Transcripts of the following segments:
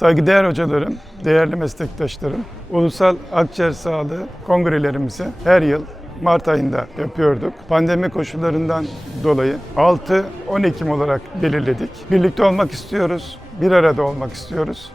Saygıdeğer hocalarım, değerli meslektaşlarım, Ulusal Akciğer Sağlığı kongrelerimizi her yıl Mart ayında yapıyorduk. Pandemi koşullarından dolayı 6-10 Ekim olarak belirledik. Birlikte olmak istiyoruz, bir arada olmak istiyoruz.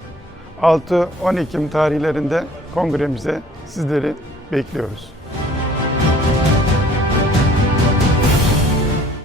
6-10 Ekim tarihlerinde kongremize sizleri bekliyoruz.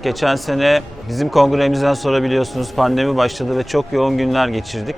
Geçen sene bizim kongremizden sonra biliyorsunuz pandemi başladı ve çok yoğun günler geçirdik.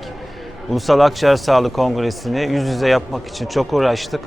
Ulusal Akciğer Sağlığı Kongresi'ni yüz yüze yapmak için çok uğraştık.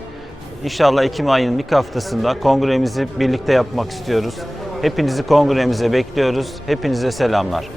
İnşallah Ekim ayının ilk haftasında kongremizi birlikte yapmak istiyoruz. Hepinizi kongremize bekliyoruz. Hepinize selamlar.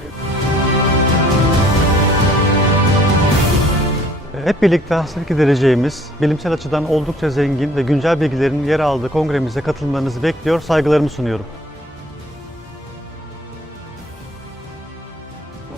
Hep birlikte hasret gidereceğimiz, bilimsel açıdan oldukça zengin ve güncel bilgilerin yer aldığı kongremize katılmanızı bekliyor, saygılarımı sunuyorum.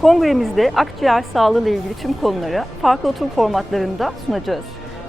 Kongremizde akciğer sağlığı ile ilgili tüm konuları farklı oturum formatlarında sunacağız.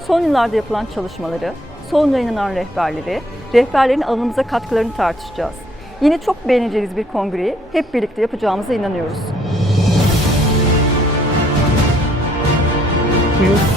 Son yıllarda yapılan çalışmaları, son yayınlanan rehberleri, rehberlerin alanımıza katkılarını tartışacağız. Yine çok beğeneceğiniz bir kongreyi hep birlikte yapacağımıza inanıyoruz.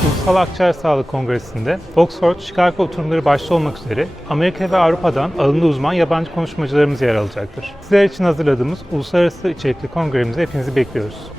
Ulusal Akciğer Sağlığı Kongresi'nde Oxford, Chicago oturumları başta olmak üzere Amerika ve Avrupa'dan alımlı uzman yabancı konuşmacılarımız yer alacaktır. Sizler için hazırladığımız uluslararası içerikli kongremize hepinizi bekliyoruz.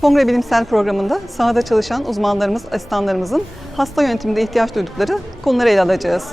Kongre Bilimsel Programı'nda sahada çalışan uzmanlarımız, asistanlarımızın hasta yönetiminde ihtiyaç duydukları konuları ele alacağız.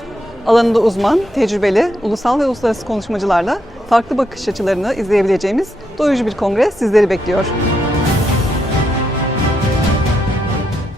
Alanında uzman, tecrübeli, ulusal ve uluslararası konuşmacılarla farklı bakış açılarını izleyebileceğimiz doyurucu bir kongre sizleri bekliyor.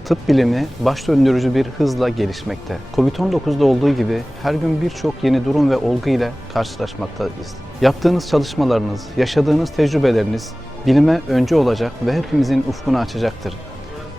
Tıp bilimi baş döndürücü bir hızla gelişmekte. Covid-19'da olduğu gibi her gün birçok yeni durum ve olgu ile karşılaşmaktayız. Yaptığınız çalışmalarınız, yaşadığınız tecrübeleriniz bilime öncü olacak ve hepimizin ufkunu açacaktır.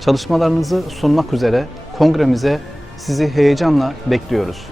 Çalışmalarınızı sunmak üzere kongremize sizi heyecanla bekliyoruz.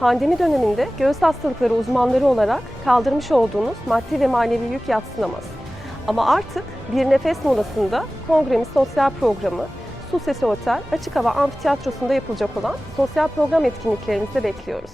Pandemi döneminde göğüs hastalıkları uzmanları olarak kaldırmış olduğunuz maddi ve manevi yük yatsınamaz. Ama artık bir nefes molasında kongremiz sosyal programı, Su Sesi Otel, Açık Hava Amfiteyatrosu'nda yapılacak olan sosyal program etkinliklerimizi bekliyoruz.